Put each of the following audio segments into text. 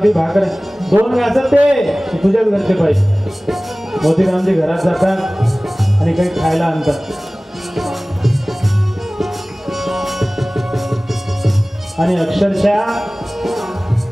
अर्धी भाकर. दोन घासत ते तुझ्याच घरचे पाहिजे मोतीरामजी घरात जातात आणि काही खायला आणतात. आणि अक्षरशः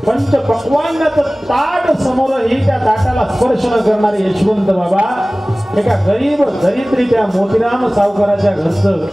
पंच पक्वान्नाचं ताट समोरही त्या ताटाला स्पर्श न करणारे यशवंत बाबा एका गरीब दरिद्रीच्या मोतीराम सावकाराच्या घरचं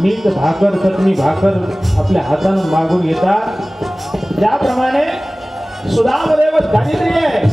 मीठ भाकर चटणी भाकर आपल्या हातानं मागून घेतात. ज्याप्रमाणे सुदामदेव दारिद्र्य आहे.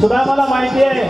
सुदामाला माहिती आहे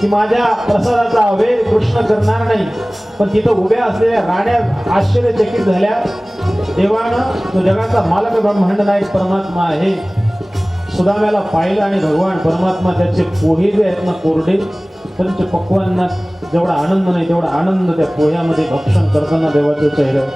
की माझ्या प्रसादाचा अवेर कृष्ण करणार नाही. पण तिथं उभ्या असलेल्या राण्या आश्चर्यचकित झाल्या. देवानं तो जगाचा मालक ब्रह्मांड नाही परमात्मा आहे. सुदाम्याला पाहिलं आणि भगवान परमात्मा त्याचे पोहे जे आहेत ना कोरडे त्यांचे पक्वांना जेवढा आनंद नाही तेवढा आनंद त्या पोह्यामध्ये भक्षण करताना देवाच्या चेहऱ्यावर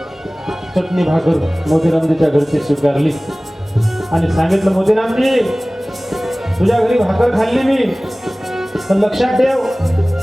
चटणी भाकर मोतीरामजीच्या घरची स्वीकारली. आणि सांगितलं मोतीरामजी तुझ्या घरी भाकर खाल्ली मी पण लक्षात ठेव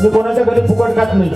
मी कोणाच्या घरी फुकट खात नाही.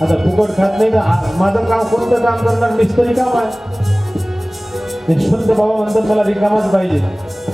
आता फुकट खात नाही तर माझं काम कोणतं काम करणार? मिस्त्री काम आहे. यशवंत बाबा म्हणतात मला रिकामाच पाहिजे.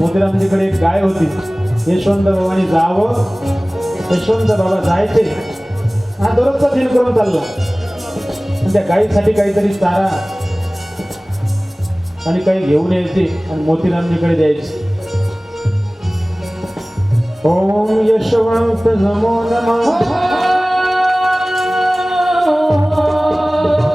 मोतीरामजीकडे एक गाय होती. यशवंत बाबांनी जावं. यशवंत बाबा जायचे. हा दररोजचा दिन करून चालला. त्या गायीसाठी काहीतरी चारा आणि काही घेऊन यायचे आणि मोतीरामजीकडे द्यायचे. ओम यशवंत नमो नमः.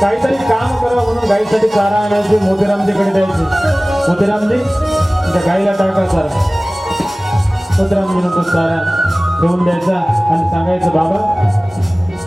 काहीतरी काम करा म्हणून गाईसाठी चारा आणायची मोतीरामजीकडे द्यायची. मोतीरामजी त्या गाईला टाका चारा. मोतीरामजीनं तो चारा ठेवून द्यायचा आणि सांगायचं बाबा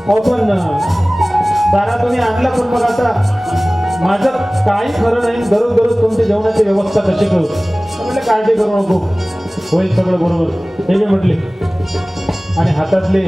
अहो पण चारा तुम्ही आणला पण मग आता माझं काही खरं नाही दररोज दररोज तुमची जेवणाची व्यवस्था कशी करू? म्हटलं काळजी करू नको. होईल सगळं बरोबर. हे मी म्हटले. आणि हातातले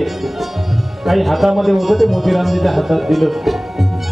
काही हातामध्ये होतं ते मोतीरामजीच्या हातात दिलं.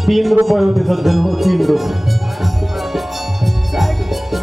तीन रुपये होते सध्या तीन रुपये.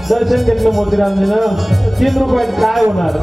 दर्शन घेतलं मोतीरामजीनं. तीन रुपयात काय होणार?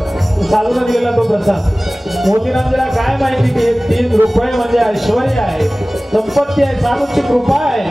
चालूनच गेला तो प्रसाद. मोतीरामजीला काय माहिती की हे तीन रुपये म्हणजे ऐश्वर्य आहे संपत्ती आहे साधूची कृपा आहे.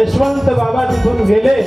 यशवंत बाबा तिथून गेले.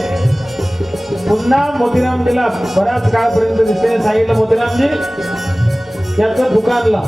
पुन्हा मोतीरामजीला बऱ्याच काळपर्यंत दिसले सांगितलं मोतीरामजी त्याचं दुकानला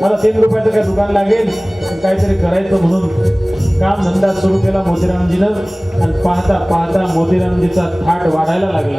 मला तीन रुपयाचं काय दुकान लागेल? काहीतरी करायचं म्हणून. काम धंदा सुरू केला मोतीरामजीनं आणि पाहता पाहता मोतीरामजीचा थाट वाढायला लागला?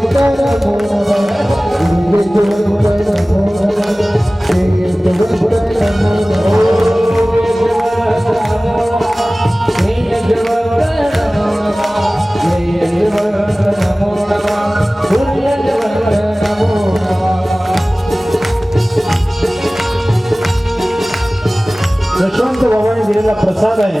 प्रसाद आहे.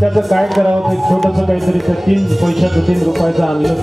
त्याचं काय करावं ते छोटंसं काहीतरी त्या तीन पैशाचं तीन रुपयाचं आणलं.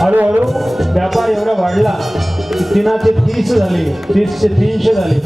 हळूहळू व्यापार एवढा वाढला की तीनाचे तीस झाले तीसचे तीनशे झाले.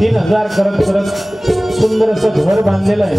तीन हजार करत करत सुंदर असं घर बांधलेलं आहे.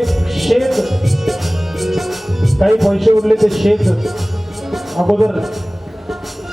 एक शेत. काही पैसे उरले ते शेत. अगोदर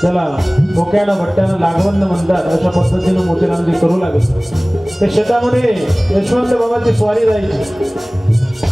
त्याला डोक्यानं भट्ट्यानं लागवण म्हणतात. अशा पद्धतीनं मोतीरामजी करू लागत त्या शेतामध्ये यशवंत बाबाची स्वारी जायची.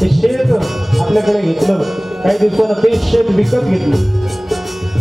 ते शेत आपल्याकडे घेतलं. काही दिवसानं ते शेत विकत घेतलं.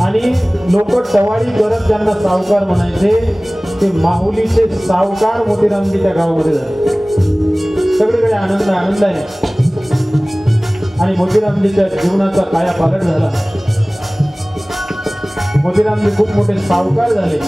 आणि लोक टवाळी करत त्यांना सावकार म्हणायचे ते माहुलीचे सावकार मोतीरामजी त्या गावामध्ये झाले. सगळीकडे आनंद आनंद आहे. आणि मोतीरामजीच्या जीवनाचा काया पालट झाला. मोतीरामजी खूप मोठे सावकार झाले.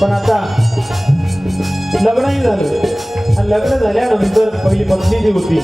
पण आता लग्नही झालं. आणि लग्न झाल्यानंतर पहिली पत्नी जी होती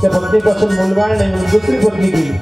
त्या पत्नीपासून मुलबाळ नाही म्हणून दुसरी पत्नी गेली.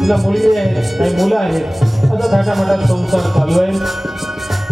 तिला मुलगी आहे काही मुलं आहेत. असा थाटामाटात संसार चालू आहे.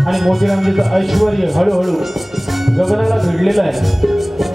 आणि मोतीरामजीचं ऐश्वर हळूहळू गगनाला भिडलेलं आहे.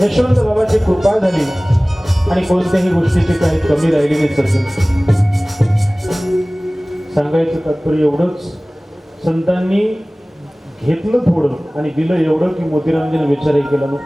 यशवंत बाबाची कृपा झाली. आणि कोणत्याही गोष्टीची काही कमी राहिली नाही सांगायचं तात्पर्य एवढंच. संतांनी घेतलं थोडं आणि दिलं एवढं की मोतीरामजीने विचारही केला ना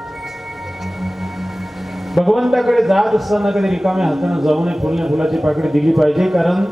भगवंताकडे जात असताना कधी रिकाम्या हाताने जाऊ नये फुलाची पाकडी दिली पाहिजे कारण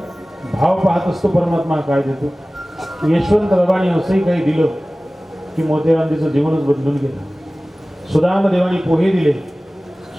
भाव पाहत असतो परमात्मा काय देतो. यशवंत बाबांनी असंही काही दिलं की मोतीरामजीचं जीवनच बदलून गेलं. सुदाम देवानी पोहे दिले.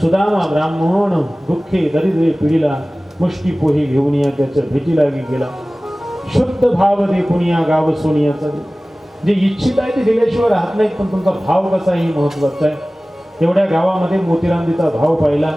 सुदामा ब्राह्मण दुःखे दरिद्रे पिढीला मुष्टी पोहे घेऊन या त्याच्या भेटी लागी गेला. शुद्ध भाव दे कुणिया गाव सोनियाचा. दे. जे इच्छित आहे ते दिल्याशिवाय राहत नाहीत पण तुमचा भाव कसा आहे हे महत्त्वाचा आहे. एवढ्या गावामध्ये मोतीरामजीचा भाव पाहिला.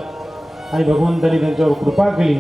आणि भगवंताने त्यांच्यावर कृपा केली.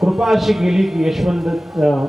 कृपा अशी केली की यशवंत अं,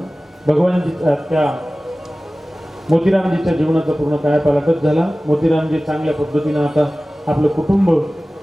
भगवानजी त्या मोतीरामजीच्या जीवनाचा पूर्ण कायापालटच झाला. मोतीरामजी चांगल्या पद्धतीनं आता आपलं कुटुंब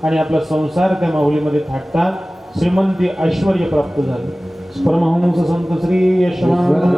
आणि आपला संसार त्या माहुलीमध्ये थाटतात. श्रीमंती ऐश्वर प्राप्त झाले. परमहंस संत श्री यशवंत.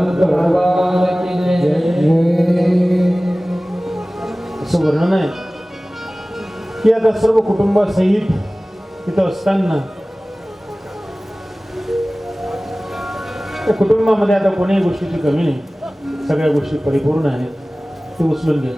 असं वर्णन आहे की आता सर्व कुटुंबासहित तिथं असताना त्या कुटुंबामध्ये आता कोणीही गोष्टीची कमी नाही. सगळ्या गोष्टी परिपूर्ण आहेत. ते उचलून घ्या.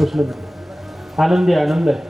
उचलून घ्या. आनंदी आनंद आहे.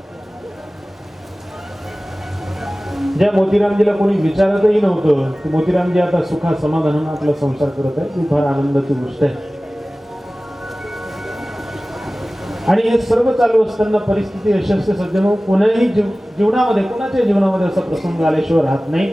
ज्या मोतीरामजीला कोणी विचारतही नव्हतं की मोतीरामजी आता सुखा समाधानानं आपला संसार करत आहे ती फार आनंदाची गोष्ट आहे. आणि हे सर्व चालू असताना परिस्थिती यशस्वी सज्जन कोणाही जीव जीवनामध्ये कोणाच्या जीवनामध्ये असा प्रसंग आल्याशिवाय राहत नाही.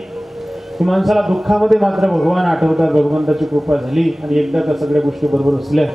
की माणसाला दुःखामध्ये मात्र भगवान आठवतात भगवंताची कृपा झाली आणि एकदा त्या सगळ्या गोष्टी बरोबर असल्या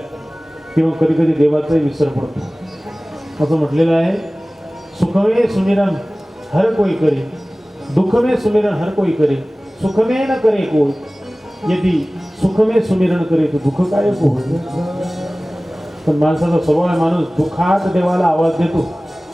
किंवा कधी कधी देवाचाही विसर पडतो. असं म्हटलेलं आहे सुखमे सुमिरन हर कोई करे दुःखमे सुमिरन हर कोई करे सुखमे न करे कोण यदि सुखमे सुमिरन करे तो दुःख काय कोण पण माणसाचा स्वभाव आहे माणूस दुःखात देवाला आवाज देतो.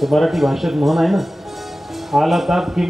ते मराठी भाषेत म्हण आहे ना आला ताप की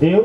देव?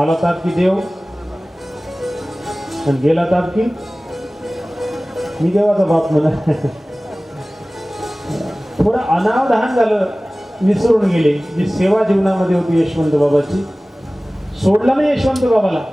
आला ताप की देव? आणि गेला ताप की? मी देवाचा बाप म्हणा. थोडं अनावधान झालं विसरून गेले. जी सेवा जीवनामध्ये होती यशवंत बाबाची सोडला नाही यशवंत बाबाला.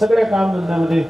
सगळ्या कामधंद्यामध्ये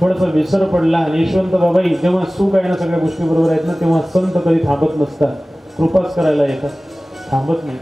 थोडासा विसर पडला आणि यशवंत बाबाई जेव्हा सुख आहे ना सगळ्या गोष्टी बरोबर आहेत ना तेव्हा संत कधी थांबत नसतात. कृपाच करायला येतात. थांबत नाही.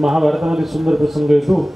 महाभारतामध्ये सुंदर प्रसंग येतो.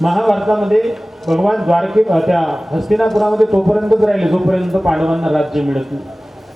महाभारतामध्ये भगवान द्वारके त्या हस्तिनापुरामध्ये तोपर्यंतच राहिले जोपर्यंत पांडवांना राज्य मिळत नाही.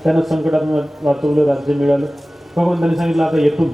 त्यांना संकटात वाचवलं राज्य मिळालं. भगवंतांनी सांगितलं आता येतो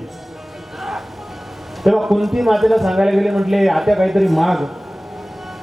तेव्हा कुंती मातेला सांगायला गेले म्हटले आता काहीतरी माग.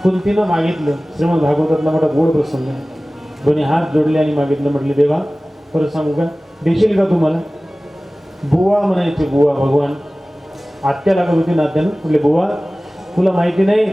कुंतीनं मागितलं. श्रीमंत भागवतातला मोठा गोड प्रसंग आहे. दोन्ही हात जोडले आणि मागितलं म्हटले देवा परत सांगू का? देशील का तुम्हाला बुवा म्हणायचे बुवा भगवान. आत्या लागत होती नात्यानं. म्हटले बुवा तुला माहिती नाही.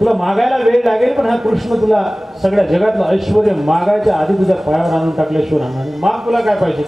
तुला मागायला वेळ लागेल पण हा कृष्ण तुला सगळ्या जगातलं ऐश्वर मागायच्या आधी तुझ्या पायावर आणून टाकल्याशिवाय राहणार नाही. माग तुला काय पाहिजे?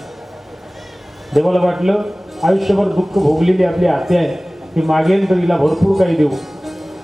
देवाला वाटलं आयुष्यभर दुःख भोगलेली आपली आत्या आहे. ती मागेल तर तिला भरपूर काही देऊ.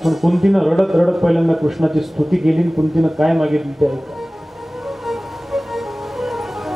पण कुंतीनं रडत रडत पहिल्यांदा कृष्णाची स्तुती केली कुंतीनं काय मागितली ते ऐका.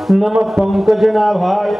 नम पंकज नाभाय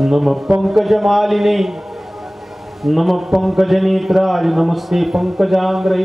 नम पंकज मालिनी नम पंकज नेत्राय नमस्ते पंकजांग्रय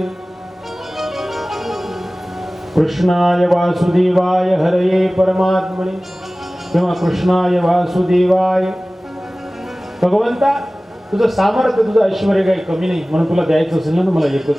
कृष्णाय वासुदेवाय हरये परमात्मने. किंवा कृष्णाय वासुदेवाय. भगवंता तुझं सामर्थ्य तुझं ऐश्वर काही कमी नाही म्हणून तुला द्यायचं असेल ना मला एकच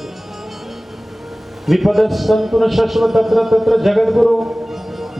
विपद संतुन शश्व तत्र तत्र जगद्गुरु.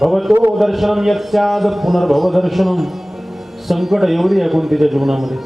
भवतो दर्शनम यत्याद पुनर्भव दर्शनम संकट एवढी आहे कोणतीच्या जीवनामध्ये.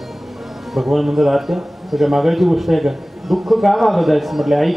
भगवान म्हणतात आत्या तुझ्या काय मागायची गोष्ट आहे का? दुःख का मागत आहेस? म्हटले आई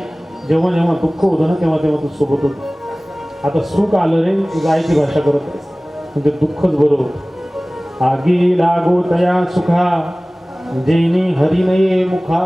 जेव्हा जेव्हा दुःख होतं ना तेव्हा तेव्हा तू सोबत होत. आता सुख आलं रे तुझं आईची भाषा करत आहेस. म्हणजे दुःखच बरोबर आगी लागो तया सुखा. जेनी हरिनये मुखा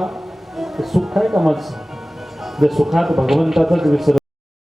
सुख आहे का माझं जे सुखात भगवंताचाच विसर